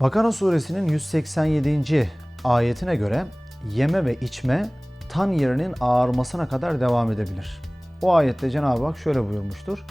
Bakara suresinin 187. ayetine göre yeme ve içme tan yerinin ağarmasına kadar devam edebilir. O ayette Cenab-ı Hak şöyle buyurmuştur.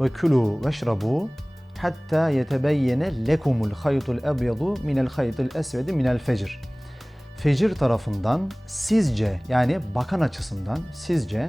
Ve kulu veşrabu hatta yetebeyyene lekumul haytul ebyadu minel haytil esvedi minel fecr. Fecir tarafından sizce yani bakan açısından sizce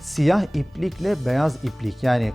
siyah iplikle beyaz iplik yani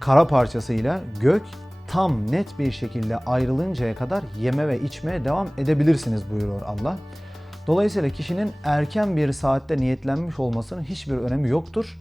kara parçasıyla gök tam net bir şekilde ayrılıncaya kadar yeme ve içmeye devam edebilirsiniz buyuruyor Allah. Dolayısıyla kişinin erken bir saatte niyetlenmiş olmasının hiçbir önemi yoktur.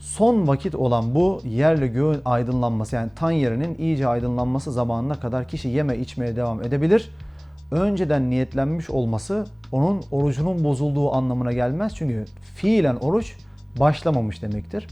Son vakit olan bu yerle göğün aydınlanması yani tan yerinin iyice aydınlanması zamanına kadar kişi yeme içmeye devam edebilir. Önceden niyetlenmiş olması onun orucunun bozulduğu anlamına gelmez. Çünkü fiilen oruç başlamamış demektir.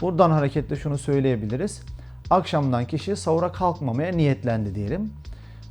Buradan hareketle şunu söyleyebiliriz. Akşamdan kişi sahura kalkmamaya niyetlendi diyelim.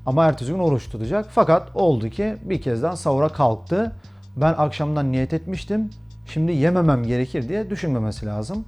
Ama ertesi gün oruç tutacak. Fakat oldu ki bir kezden sahura kalktı. Ben akşamdan niyet etmiştim. Şimdi yememem gerekir diye düşünmemesi lazım.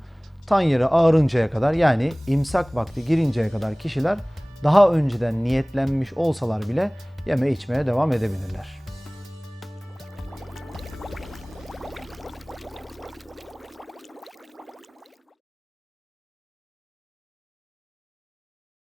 Tan yeri ağarıncaya kadar yani imsak vakti girinceye kadar kişiler daha önceden niyetlenmiş olsalar bile yeme içmeye devam edebilirler.